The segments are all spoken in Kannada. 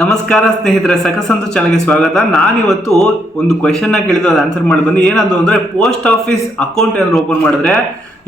ನಮಸ್ಕಾರ ಸ್ನೇಹಿತರೆ ಸಕಸಂತು ಚಾನಲ್ಗೆ ಸ್ವಾಗತ. ನಾನಿವತ್ತು ಒಂದು ಕ್ವೆಶನ್ನ ಕೇಳಿದ್ದು, ಅದು ಆನ್ಸರ್ ಮಾಡಿ ಬಂದು ಏನದು ಅಂದರೆ ಪೋಸ್ಟ್ ಆಫೀಸ್ ಅಕೌಂಟ್ ಏನಾದ್ರು ಓಪನ್ ಮಾಡಿದ್ರೆ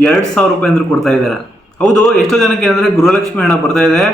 ಎರಡು ಸಾವಿರ ರೂಪಾಯಿ ಅಂದ್ರೆ ಕೊಡ್ತಾ ಇದ್ದಾರೆ. ಹೌದು, ಎಷ್ಟೋ ಜನಕ್ಕೆ ಏನಂದರೆ, ಗೃಹಲಕ್ಷ್ಮಿ ಹಣ ಬರ್ತಾ ಇದೆ.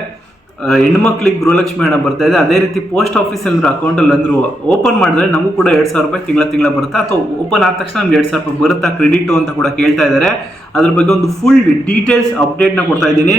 ಹೆಣ್ಮಕ್ಳಿಗೆ ಗೃಹಲಕ್ಷ್ಮಿ ಹಣ ಬರ್ತಾ ಇದೆ. ಅದೇ ರೀತಿ ಪೋಸ್ಟ್ ಆಫೀಸ್ ಅಂದ್ರೆ ಅಕೌಂಟಲ್ಲಿ ಅಂದ್ರು ಓಪನ್ ಮಾಡಿದ್ರೆ ನಮಗೂ ಕೂಡ ಎರಡು ಸಾವಿರ ರೂಪಾಯಿ ತಿಂಗಳ ತಿಂಗಳ ಬರುತ್ತಾ? ಅಥವಾ ಓಪನ್ ಆದ ತಕ್ಷಣ ನಮ್ಗೆ ಎರಡು ಸಾವಿರ ರೂಪಾಯಿ ಬರುತ್ತಾ? ಕ್ರೆಡಿಟ್ ಅಂತ ಕೂಡ ಕೇಳ್ತಾ ಇದ್ದಾರೆ. ಅದ್ರ ಬಗ್ಗೆ ಒಂದು ಫುಲ್ ಡೀಟೇಲ್ಸ್ ಅಪ್ಡೇಟ್ನ ಕೊಡ್ತಾ ಇದ್ದೀನಿ.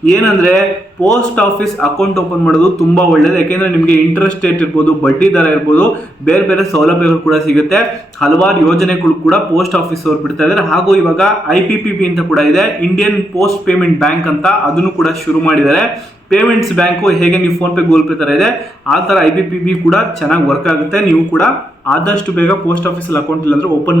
ಏನಂದ್ರೆ ಪೋಸ್ಟ್ ಆಫೀಸ್ ಅಕೌಂಟ್ ಓಪನ್ ಮಾಡೋದು ತುಂಬಾ ಒಳ್ಳೇದು. ಯಾಕೆಂದರೆ ನಿಮಗೆ ಇಂಟ್ರೆಸ್ಟ್ ರೇಟ್ ಇರ್ಬೋದು, ಬಡ್ಡಿ ದರ ಇರ್ಬೋದು, ಬೇರೆ ಬೇರೆ ಸೌಲಭ್ಯಗಳು ಕೂಡ ಸಿಗುತ್ತೆ. ಹಲವಾರು ಯೋಜನೆಗಳು ಕೂಡ ಪೋಸ್ಟ್ ಆಫೀಸ್ ಅವ್ರು ಬಿಡ್ತಾ ಇದ್ದಾರೆ ಹಾಗೂ ಇವಾಗ ಐ ಪಿ ಪಿ ಬಿ ಅಂತ ಕೂಡ ಇದೆ. ಇಂಡಿಯನ್ ಪೋಸ್ಟ್ ಪೇಮೆಂಟ್ ಬ್ಯಾಂಕ್ ಅಂತ ಅದನ್ನು ಕೂಡ ಶುರು ಮಾಡಿದ್ದಾರೆ. ಪೇಮೆಂಟ್ಸ್ ಬ್ಯಾಂಕು ಹೇಗೆ ನೀವು ಫೋನ್ ಪೇ ಗೂಗಲ್ ಪೇ ಥರ ಇದೆ, ಆ ಥರ ಐ ಪಿ ಪಿ ಬಿ ಕೂಡ ಚೆನ್ನಾಗಿ ವರ್ಕ್ ಆಗುತ್ತೆ. ನೀವು ಕೂಡ ಆದಷ್ಟು ಬೇಗ ಪೋಸ್ಟ್ ಆಫೀಸಲ್ಲಿ ಅಕೌಂಟ್ ಇಲ್ಲಾಂದ್ರೆ ಓಪನ್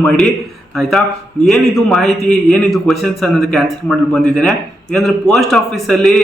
ಮಾಡಿ, ಆಯಿತಾ? ಏನಿದು ಮಾಹಿತಿ, ಏನಿದು ಕ್ವಶನ್ಸ್ ಅನ್ನೋದಕ್ಕೆ ಆನ್ಸರ್ ಮಾಡಲು ಬಂದಿದ್ದೇನೆ. ಏನಂದರೆ ಪೋಸ್ಟ್ ಆಫೀಸಲ್ಲಿ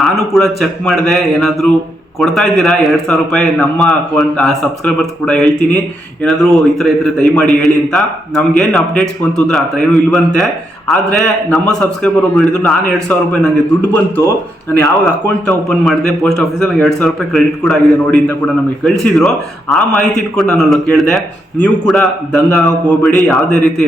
ನಾನು ಕೂಡ ಚೆಕ್ ಮಾಡಿದೆ, ಏನಾದರೂ ಕೊಡ್ತಾ ಇದ್ದೀರಾ? ಎರಡು ಸಾವಿರ ರೂಪಾಯಿ ನಮ್ಮ ಅಕೌಂಟ್ ಆ ಸಬ್ಸ್ಕ್ರೈಬರ್ಸ್ ಕೂಡ ಹೇಳ್ತೀನಿ. ಏನಾದರೂ ಈ ಥರ ಇದ್ರೆ ದಯಮಾಡಿ ಹೇಳಿ ಅಂತ. ನಮ್ಗೇನು ಅಪ್ಡೇಟ್ಸ್ ಬಂತು ಅಂದ್ರೆ ಆ ಥರ ಏನೂ ಇಲ್ವಂತೆ. ಆದರೆ ನಮ್ಮ ಸಬ್ಸ್ಕ್ರೈಬರ್ ಒಬ್ರು ಹೇಳಿದ್ರು, ನಾನು ಎರಡು ಸಾವಿರ ರೂಪಾಯಿ ನನಗೆ ದುಡ್ಡು ಬಂತು. ನಾನು ಯಾವಾಗ ಅಕೌಂಟ್ ಓಪನ್ ಮಾಡಿದೆ ಪೋಸ್ಟ್ ಆಫೀಸಲ್ಲಿ ನನಗೆ ಎರಡು ಸಾವಿರ ರೂಪಾಯಿ ಕ್ರೆಡಿಟ್ ಕೂಡ ಆಗಿದೆ ನೋಡಿ ಅಂತ ಕೂಡ ನಮಗೆ ಕಳಿಸಿದ್ರು. ಆ ಮಾಹಿತಿ ಇಟ್ಕೊಂಡು ನಾನು ಕೇಳಿದೆ. ನೀವು ಕೂಡ ದಂಗ ಹೋಗ್ಬೇಡಿ. ಯಾವುದೇ ರೀತಿ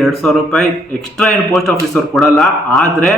ಎರಡು ಸಾವಿರ ರೂಪಾಯಿ ಎಕ್ಸ್ಟ್ರಾ ಏನು ಪೋಸ್ಟ್ ಆಫೀಸವ್ರು ಕೊಡಲ್ಲ. ಆದರೆ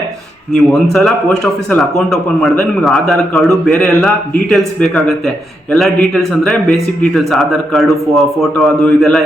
ನೀವು ಒಂದ್ಸಲ ಪೋಸ್ಟ್ ಆಫೀಸಲ್ಲಿ ಅಕೌಂಟ್ ಓಪನ್ ಮಾಡಿದ್ರೆ ನಿಮ್ಗೆ ಆಧಾರ್ ಕಾರ್ಡು ಬೇರೆ ಎಲ್ಲ ಡೀಟೇಲ್ಸ್ ಬೇಕಾಗುತ್ತೆ. ಎಲ್ಲ ಡೀಟೇಲ್ಸ್ ಅಂದರೆ basic details Aadhaar card photo ಅದು ಇದೆಲ್ಲ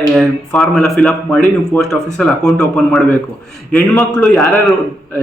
ಫಾರ್ಮ್ ಎಲ್ಲ ಫಿಲಪ್ ಮಾಡಿ ನೀವು ಪೋಸ್ಟ್ ಆಫೀಸಲ್ಲಿ ಅಕೌಂಟ್ ಓಪನ್ ಮಾಡಬೇಕು. ಹೆಣ್ಮಕ್ಳು ಯಾರ್ಯಾರು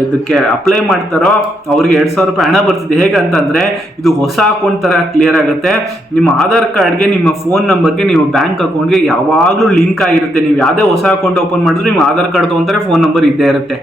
ಇದಕ್ಕೆ ಅಪ್ಲೈ ಮಾಡ್ತಾರೋ ಅವ್ರಿಗೆ ಎರಡು ಸಾವಿರ ರೂಪಾಯಿ ಹಣ ಬರ್ತಿದೆ. ಹೇಗೆ ಅಂತಂದರೆ, ಇದು ಹೊಸ ಅಕೌಂಟ್ ಥರ ಕ್ಲಿಯರ್ ಆಗುತ್ತೆ. ನಿಮ್ಮ ಆಧಾರ್ ಕಾರ್ಡ್ಗೆ ನಿಮ್ಮ ಫೋನ್ ನಂಬರ್ಗೆ ನಿಮ್ಮ ಬ್ಯಾಂಕ್ ಅಕೌಂಟ್ಗೆ ಯಾವಾಗಲೂ ಲಿಂಕ್ ಆಗಿರುತ್ತೆ. ನೀವು ಯಾವುದೇ ಹೊಸ ಅಕೌಂಟ್ ಓಪನ್ ಮಾಡಿದ್ರು ನಿಮ್ಮ ಆಧಾರ್ ಕಾರ್ಡ್ ತೊಗೊಂತಾರೆ ಫೋನ್ ನಂಬರ್ ಇದ್ದೇ ಇರುತ್ತೆ.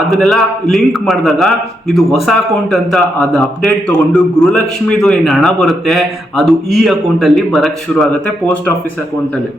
ಅದನ್ನೆಲ್ಲ ಲಿಂಕ್ ಮಾಡಿದಾಗ ಇದು ಹೊಸ ಅಕೌಂಟ್ ಅಂತ ಅದು ಅಪ್ಡೇಟ್ ತಗೊಂಡು ಗೃಹಲಕ್ಷ್ಮಿದು ಏನು ಹಣ ಬರುತ್ತೆ, ಅದು ಈ ಅಕೌಂಟಲ್ಲಿ ಬರಕ್ಕೆ ಶುರು ಆಗುತ್ತೆ ಪೋಸ್ಟ್ ಆಫೀಸ್ ಅಕೌಂಟಲ್ಲಿ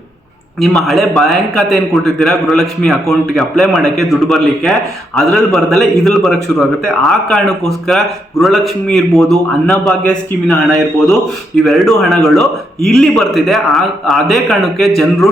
ನಿಮ್ಮ ಹಳೆ ಬ್ಯಾಂಕ್ ಖಾತೆ ಏನು ಕೊಟ್ಟಿದ್ದೀರಾ, ಗೃಹಲಕ್ಷ್ಮಿ ಅಕೌಂಟ್ಗೆ ಅಪ್ಲೈ ಮಾಡೋಕ್ಕೆ ದುಡ್ಡು ಬರಲಿಕ್ಕೆ, ಅದರಲ್ಲಿ ಬರದಲ್ಲೇ ಇದ್ರಲ್ಲಿ ಬರೋಕ್ಕೆ ಶುರು ಆಗುತ್ತೆ. ಆ ಕಾರಣಕ್ಕೋಸ್ಕರ ಗೃಹಲಕ್ಷ್ಮಿ ಇರ್ಬೋದು, ಅನ್ನಭಾಗ್ಯ ಸ್ಕೀಮಿನ ಹಣ ಇರ್ಬೋದು, ಇವೆರಡು ಹಣಗಳು ಇಲ್ಲಿ ಬರ್ತಿದೆ. ಆ, ಅದೇ ಕಾರಣಕ್ಕೆ ಜನರು,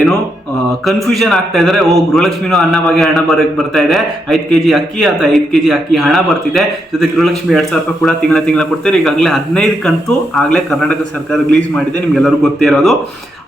ಏನು ಕನ್ಫ್ಯೂಷನ್ ಆಗ್ತಾ ಇದ್ದಾರೆ. ಓ, ಗೃಹಲಕ್ಷ್ಮಿನೂ ಅನ್ನಭಾಗ್ಯ ಹಣ ಬರಕ್ಕೆ ಬರ್ತಾ ಇದೆ. ಐದು ಕೆ ಜಿ ಅಕ್ಕಿ ಅಥವಾ ಐದು ಕೆ ಜಿ ಅಕ್ಕಿ ಹಣ ಬರ್ತಿದೆ. ಜೊತೆ ಗೃಹಲಕ್ಷ್ಮಿ ಎರಡು ಸಾವಿರ ರೂಪಾಯಿ ಕೂಡ ತಿಂಗಳ ತಿಂಗಳ ಕೊಡ್ತೀರಿ. ಈಗಾಗಲೇ ಹದಿನೈದು ಕಂತು ಆಗಲೇ ಕರ್ನಾಟಕ ಸರ್ಕಾರ ರಿಲೀಸ್ ಮಾಡಿದೆ. ನಿಮ್ಗೆಲ್ಲರೂ ಗೊತ್ತೇ ಇರೋದು.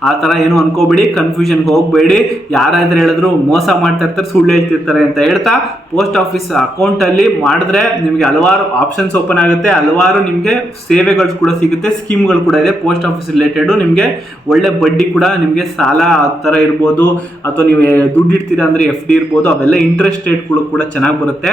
ಆ ಥರ ಏನು ಅನ್ಕೋಬೇಡಿ ಕನ್ಫ್ಯೂಷನ್ಗೆ ಹೋಗಬೇಡಿ. ಯಾರಾದ್ರೂ ಹೇಳಿದ್ರು ಮೋಸ ಮಾಡ್ತಾ ಇರ್ತಾರೆ, ಸುಳ್ಳು ಹೇಳ್ತಿರ್ತಾರೆ ಅಂತ ಹೇಳ್ತಾ ಪೋಸ್ಟ್ ಆಫೀಸ್ ಅಕೌಂಟಲ್ಲಿ ಮಾಡಿದ್ರೆ ನಿಮಗೆ ಹಲವಾರು ಆಪ್ಷನ್ಸ್ ಓಪನ್ ಆಗುತ್ತೆ. ಹಲವಾರು ನಿಮಗೆ ಸೇವೆಗಳು ಕೂಡ ಸಿಗುತ್ತೆ ಸ್ಕೀಮ್ಗಳು ಕೂಡ ಇದೆ. ಪೋಸ್ಟ್ ಆಫೀಸ್ ರಿಲೇಟೆಡು ನಿಮಗೆ ಒಳ್ಳೆ ಬಡ್ಡಿ ಕೂಡ ನಿಮಗೆ ಸಾಲ ಆ ಥರ ಇರ್ಬೋದು. ಅಥವಾ ನೀವು ದುಡ್ಡು ಇಡ್ತೀರಾ ಅಂದರೆ ಎಫ್ ಡಿ ಇರ್ಬೋದು. ಅವೆಲ್ಲ ಇಂಟ್ರೆಸ್ಟ್ ರೇಟ್ಗಳು ಕೂಡ ಚೆನ್ನಾಗಿ ಬರುತ್ತೆ.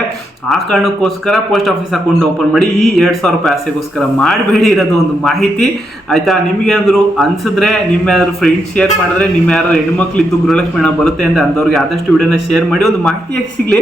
ಆ ಕಾರಣಕ್ಕೋಸ್ಕರ ಪೋಸ್ಟ್ ಆಫೀಸ್ ಅಕೌಂಟ್ ಓಪನ್ ಮಾಡಿ ಈ ಎರಡು ಸಾವಿರ ರೂಪಾಯಿ ಆಸೆಗೋಸ್ಕರ ಮಾಡಬೇಡಿ ಇರೋದು ಒಂದು ಮಾಹಿತಿ. ಆಯಿತಾ? ನಿಮಗೇನಾದರೂ ಅನ್ಸಿದ್ರೆ, ನಿಮ್ಮ ಯಾರು ಫ್ರೆಂಡ್ಸ್ ಶೇರ್ ಮಾಡಿದ್ರೆ ನಿಮ್ಮ ಯಾರೋ ಹೆಣ್ಮಕ್ಳು ಇದ್ದು ಗೃಹಲಕ್ಷ್ಮಿ ಹಣ ಬರುತ್ತೆ ಅಂತ ಅಂದವ್ರಿಗೆ ಆದಷ್ಟು ವಿಡಿಯೋನ ಶೇರ್ ಮಾಡಿ. ಒಂದು ಮಾಹಿತಿ ಸಿಗಲಿ?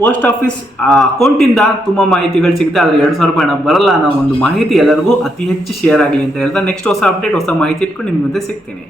ಪೋಸ್ಟ್ ಆಫೀಸ್ ಅಕೌಂಟಿಂದ ತುಂಬ ಮಾಹಿತಿಗಳು ಸಿಗುತ್ತೆ. ಆದರೆ ಎರಡು ಸಾವಿರ ರೂಪಾಯಿ ಹಣ ಬರಲ್ಲ ಅನ್ನೋ ಒಂದು ಮಾಹಿತಿ ಎಲ್ಲರಿಗೂ ಅತಿ ಹೆಚ್ಚು ಶೇರ್ ಆಗಲಿ ಅಂತ ಹೇಳ್ತಾ. ನೆಕ್ಸ್ಟ್ ಹೊಸ ಅಪ್ಡೇಟ್ ಹೊಸ ಮಾಹಿತಿ ಇಟ್ಕೊಂಡು ನಿಮ್ಮ ಮುಂದೆ ಸಿಗ್ತೀನಿ.